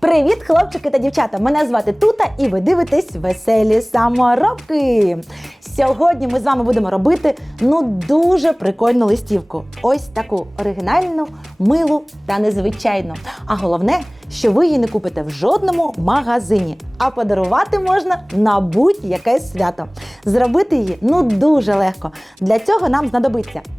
Привіт, хлопчики та дівчата! Мене звати Тута і ви дивитесь веселі саморобки. Сьогодні ми з вами будемо робити ну дуже прикольну листівку. Ось таку оригінальну, милу та незвичайну. А головне, що ви її не купите в жодному магазині, а подарувати можна на будь-яке свято. Зробити її ну дуже легко. Для цього нам знадобиться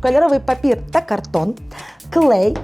кольоровий папір та картон, клей,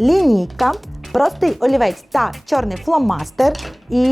лінійка, простий олівець та чорний фломастер і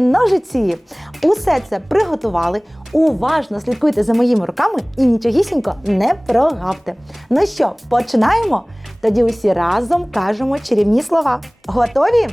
ножиці. Усе це приготували. Уважно слідкуйте за моїми руками і нічогісінько не прогавте. Ну що, починаємо? Тоді усі разом кажемо чарівні слова. Готові?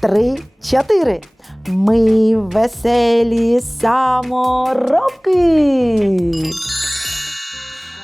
Три, чотири. Ми веселі саморобки.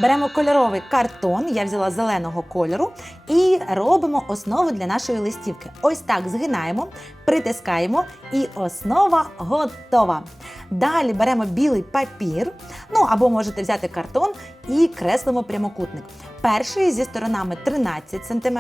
Беремо кольоровий картон, я взяла зеленого кольору, і робимо основу для нашої листівки. Ось так згинаємо, притискаємо, і основа готова. Далі беремо білий папір, ну або можете взяти картон і креслимо прямокутник. Перший зі сторонами 13 см,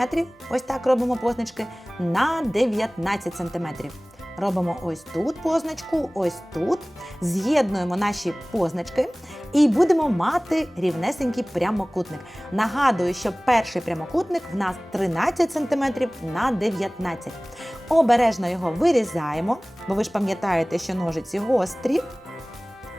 ось так робимо позначки, на 19 см. Робимо ось тут позначку, ось тут. З'єднуємо наші позначки і будемо мати рівнесенький прямокутник. Нагадую, що перший прямокутник в нас 13 см на 19 Обережно його вирізаємо, бо ви ж пам'ятаєте, що ножиці гострі.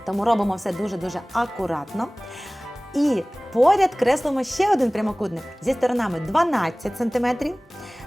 Тому робимо все дуже-дуже акуратно. І поряд креслимо ще один прямокутник зі сторонами 12 см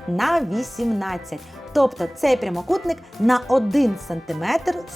на 18 Тобто цей прямокутник на 1 см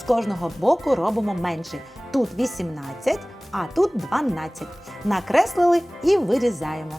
з кожного боку робимо менший. Тут 18, а тут 12. Накреслили і вирізаємо.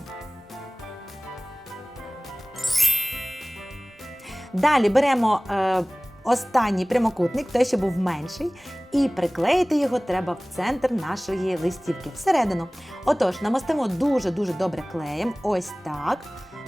Далі беремо е, останній прямокутник, той, що був менший, і приклеїти його треба в центр нашої листівки, всередину. Отож, намастимо дуже-дуже добре клеєм, ось так,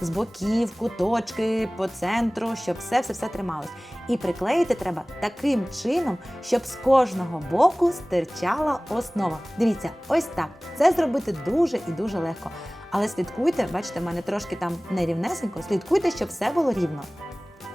з боків, куточки, по центру, щоб все-все-все трималось. І приклеїти треба таким чином, щоб з кожного боку стирчала основа. Дивіться, ось так. Це зробити дуже і дуже легко. Але слідкуйте, бачите, в мене трошки там нерівнесенько, слідкуйте, щоб все було рівно.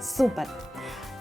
Супер!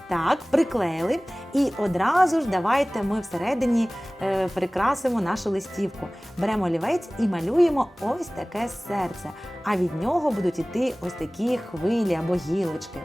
Так, приклеїли. І одразу ж давайте ми всередині е, прикрасимо нашу листівку. Беремо олівець і малюємо ось таке серце. А від нього будуть іти ось такі хвилі або гілочки.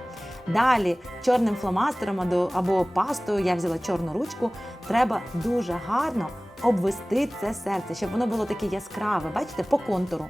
Далі чорним фломастером або- або пастою, я взяла чорну ручку, треба дуже гарно обвести це серце, щоб воно було таке яскраве. Бачите, по контуру.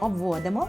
Обводимо.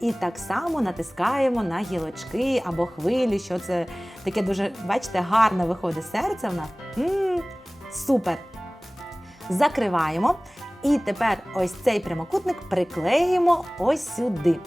І так само натискаємо на гілочки або хвилі, що це таке дуже, бачите, гарно виходить серце в нас. м супер! Закриваємо. І тепер ось цей прямокутник приклеїмо ось сюди.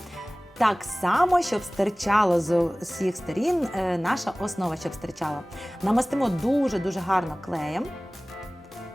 Так само, щоб стирчало з усіх сторін е, наша основа, щоб стирчало. Намастимо дуже-дуже гарно клеєм.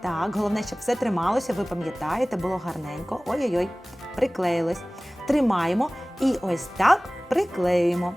Так, головне, щоб все трималося, ви пам'ятаєте, було гарненько. Ой-ой-ой, приклеїлось. Тримаємо і ось так приклеюємо.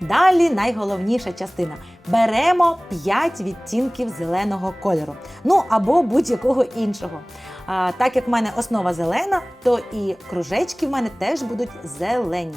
Далі найголовніша частина. Беремо 5 відтінків зеленого кольору. Ну або будь-якого іншого. А, так як в мене основа зелена, то і кружечки в мене теж будуть зелені.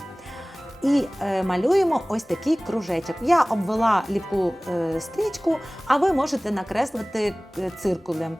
І е, малюємо ось такий кружечок. Я обвела ліпку е, стрічку, а ви можете накреслити е, циркулем.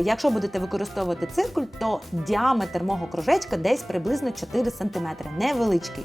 Якщо будете використовувати циркуль, то діаметр мого кружечка десь приблизно 4 см, невеличкий.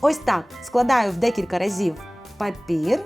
Ось так складаю в декілька разів папір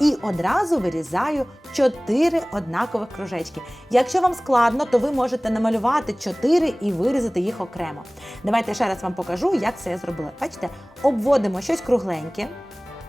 і одразу вирізаю 4 однакових кружечки. Якщо вам складно, то ви можете намалювати 4 і вирізати їх окремо. Давайте ще раз вам покажу, як це я зробила. Бачите, обводимо щось кругленьке,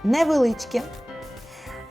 невеличке,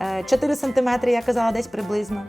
е, 4 см, я казала, десь приблизно.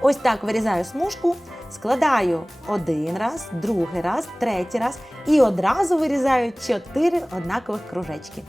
Ось так вирізаю смужку, Складаю один раз, другий раз, третій раз і одразу вирізаю чотири однакових кружечки.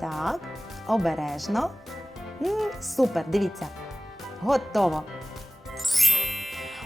Так, обережно. М, Супер, дивіться. Готово.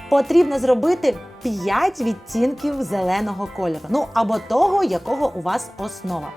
Потрібно зробити 5 відтінків зеленого кольору. Ну або того, якого у вас основа.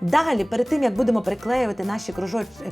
Далі, перед тим як будемо приклеювати наші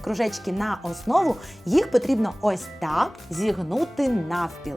кружечки на основу, їх потрібно ось так зігнути навпіл.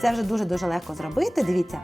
Це вже дуже-дуже легко зробити. Дивіться,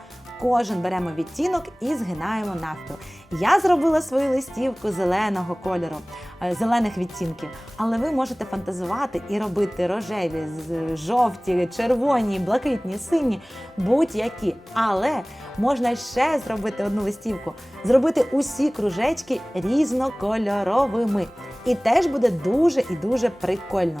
кожен беремо відтінок і згинаємо навпіл. Я зробила свою листівку зеленого кольору, е, зелених відтінків, але ви можете фантазувати і робити рожеві, жовті, червоні, блакитні, сині, будь-які. Але можна ще зробити одну листівку, зробити усі кружечки різнокольоровими. І теж буде дуже і дуже прикольно.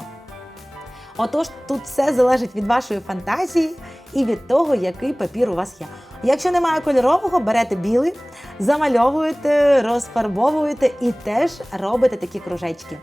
Отож, тут все залежить від вашої фантазії і від того, який папір у вас є. Якщо немає кольорового, берете білий, замальовуєте, розфарбовуєте і теж робите такі кружечки.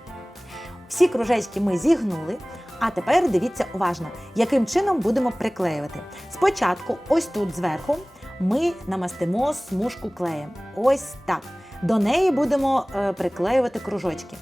Всі кружечки ми зігнули. А тепер дивіться уважно, яким чином будемо приклеювати. Спочатку, ось тут зверху, ми намастимо смужку клеєм. Ось так. До неї будемо е, приклеювати кружочки.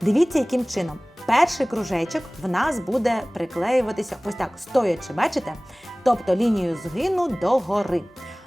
Дивіться, яким чином. Перший кружечок в нас буде приклеюватися ось так, стоячи, бачите? Тобто лінію згину догори.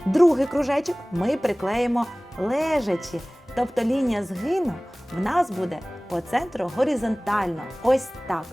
Другий кружечок ми приклеїмо лежачи. Тобто лінія згину в нас буде по центру горизонтально. Ось так.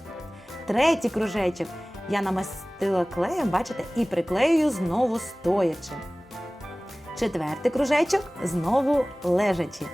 Третій кружечок я намастила клеєм, бачите, і приклеюю знову стоячи. Четвертий кружечок знову лежачи.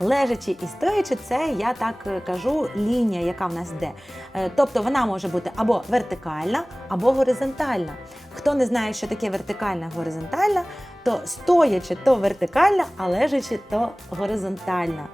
Лежачи і стоячи, це я так е, кажу, лінія, яка в нас йде. Е, Тобто вона може бути або вертикальна, або горизонтальна. Хто не знає, що таке вертикальна горизонтальна, то стоячи то вертикальна, а лежачи то горизонтальна.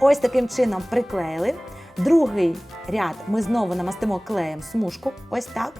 Ось таким чином приклеїли. Другий ряд ми знову намастимо клеєм смужку. Ось так.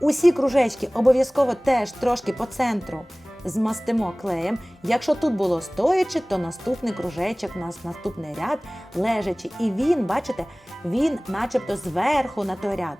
Усі кружечки обов'язково теж трошки по центру змастимо клеєм. Якщо тут було стоячи, то наступний кружечок, у нас наступний ряд лежачи. І він, бачите, він начебто зверху на той ряд.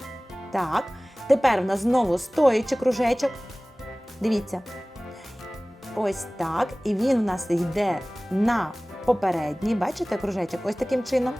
Так. Тепер в нас знову стоячи кружечок. Дивіться. Ось так. І він в нас йде на попередній, бачите, кружечок, ось таким чином.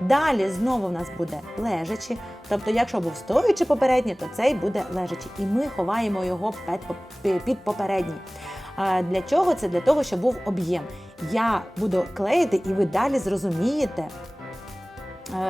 Далі знову в нас буде лежачи. Тобто, якщо був стоячи попередній, то цей буде лежачи. І ми ховаємо його під, попередній. Для чого це? Для того, щоб був об'єм. Я буду клеїти, і ви далі зрозумієте,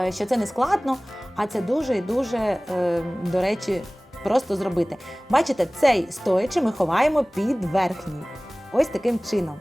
е, що це не складно, а це дуже і дуже, е, до речі, просто зробити. Бачите, цей стоячи ми ховаємо під верхній. Ось таким чином.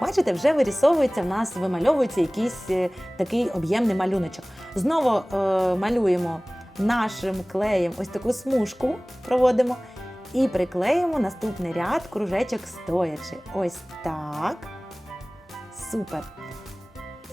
Бачите, вже вирісовується в нас, вимальовується якийсь е, такий об'ємний малюночок. Знову е, малюємо нашим клеєм ось таку смужку, проводимо і приклеїмо наступний ряд кружечок стоячи. Ось так. Супер.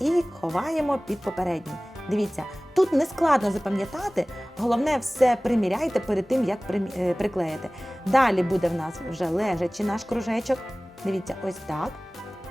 І ховаємо під попередній. Дивіться, тут не складно запам'ятати, головне все приміряйте перед тим, як е, приклеїти. Далі буде в нас вже лежачий наш кружечок. Дивіться, ось так.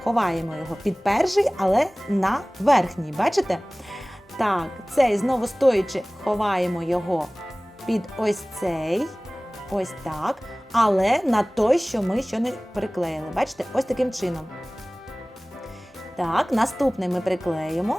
Ховаємо його під перший, але на верхній. Бачите? Так, цей знову стоячи, ховаємо його під ось цей. Ось так. Але на той, що ми ще не приклеїли. Бачите, ось таким чином. Так, наступний ми приклеїмо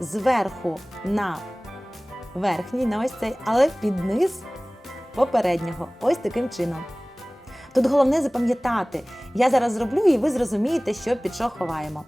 зверху на верхній, на ось цей, але під низ попереднього. Ось таким чином. Тут головне запам'ятати. Я зараз зроблю, і ви зрозумієте, що під що ховаємо.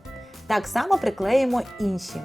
Так само приклеїмо інші.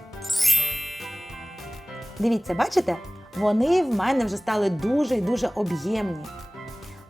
Дивіться, бачите? Вони в мене вже стали дуже і дуже об'ємні.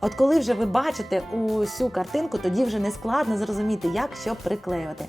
От коли вже ви бачите усю картинку, тоді вже не складно зрозуміти, як що приклеювати.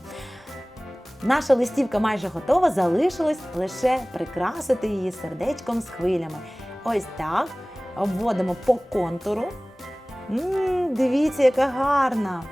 Наша листівка майже готова, залишилось лише прикрасити її сердечком з хвилями. Ось так. Обводимо по контуру. М дивіться, яка гарна!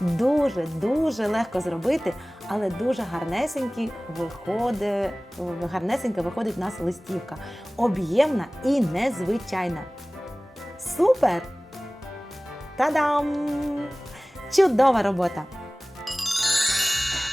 Дуже, дуже легко зробити, але дуже гарнесенький виходить, гарнесенька виходить в нас листівка. Об'ємна і незвичайна. Супер! Та-дам! Чудова робота!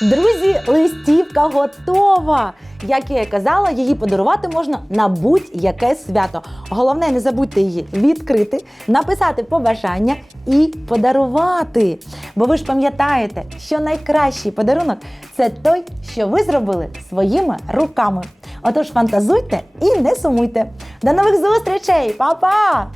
Друзі, листівка готова! Як я і казала, її подарувати можна на будь-яке свято. Головне, не забудьте її відкрити, написати побажання і подарувати. Бо ви ж пам'ятаєте, що найкращий подарунок це той, що ви зробили своїми руками. Отож, фантазуйте і не сумуйте. До нових зустрічей, Па-па!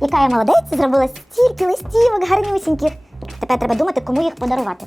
Яка я молодець, зробила стільки листівок гарнюсіньких. Тепер треба думати, кому їх подарувати.